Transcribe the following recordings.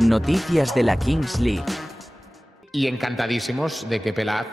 Noticias de la Kings League. Y encantadísimos de que Pelaz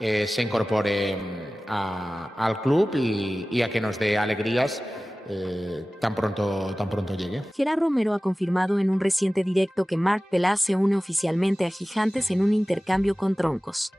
eh, se incorpore mm, a- al club y, y a que nos dé alegrías eh, tan, pronto, tan pronto llegue. Gerard Romero ha confirmado en un reciente directo que Marc Pelaz se une oficialmente a Gigantes en un intercambio con Troncos.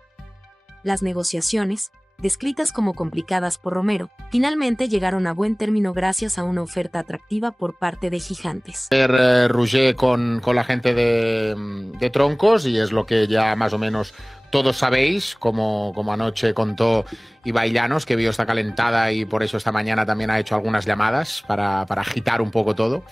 Las negociaciones, descritas como complicadas por Romero, finalmente llegaron a buen término gracias a una oferta atractiva por parte de Gigantes. Eh, Roger con, con la gente de, de Troncos y es lo que ya más o menos todos sabéis, como, como anoche contó Ibai Llanos, que vio esta calentada y por eso esta mañana también ha hecho algunas llamadas para, para agitar un poco todo.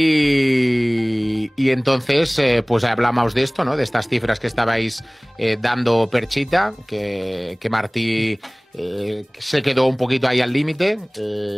Y, entonces, eh, pues hablamos de esto, ¿no? De estas cifras que estabais eh, dando Perchita, que, que Martí eh, se quedó un poquito ahí al límite.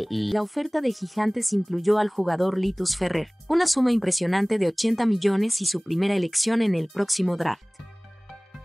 La oferta de Gigantes incluyó al jugador Litus Ferrer, una suma impresionante de 80 millones y su primera elección en el próximo draft.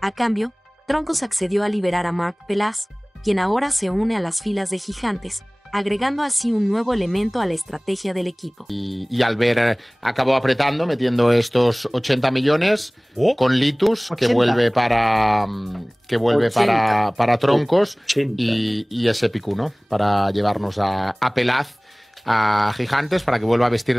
A cambio, Troncos accedió a liberar a Mark Pelaz, quien ahora se une a las filas de Gigantes, agregando así un nuevo elemento a la estrategia del equipo. y, y Albert eh, acabó apretando, metiendo estos 80 millones Oh. con Litus, que 80. vuelve para mm, que vuelve 80. para, para Troncos 80. y, y ese Picuno para llevarnos a, a Pelaz a Gigantes para que vuelva a vestir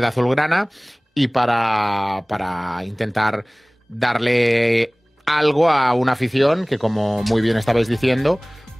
de azulgrana y para, para intentar darle algo a una afición que como muy bien estabais diciendo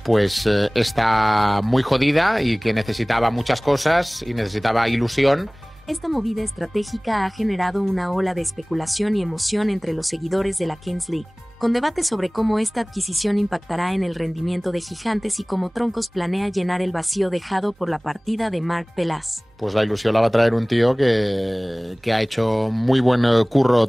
pues eh, está muy jodida y que necesitaba muchas cosas y necesitaba ilusión Esta movida estratégica ha generado una ola de especulación y emoción entre los seguidores de la Kings League, con debate sobre cómo esta adquisición impactará en el rendimiento de Gigantes y cómo Troncos planea llenar el vacío dejado por la partida de Mark Pelaz. pues la ilusión la va a traer un tío que, que ha hecho muy buen eh, curro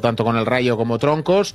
tanto con el Rayo como Troncos,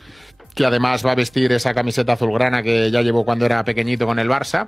que además va a vestir esa camiseta azulgrana que ya llevó cuando era pequeñito con el Barça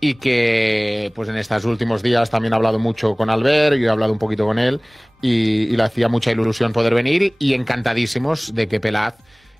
y que pues en estos últimos días también ha hablado mucho con Albert y he hablado un poquito con él y, le hacía mucha ilusión poder venir y encantadísimos de que Pelaz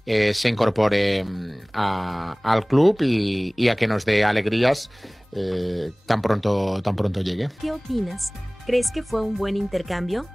eh, se incorpore mm, al club y, y a que nos dé alegrías eh, tan pronto tan pronto llegue. ¿Qué opinas? ¿Crees que fue un buen intercambio?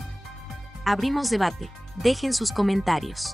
Abrimos debate. Dejen sus comentarios.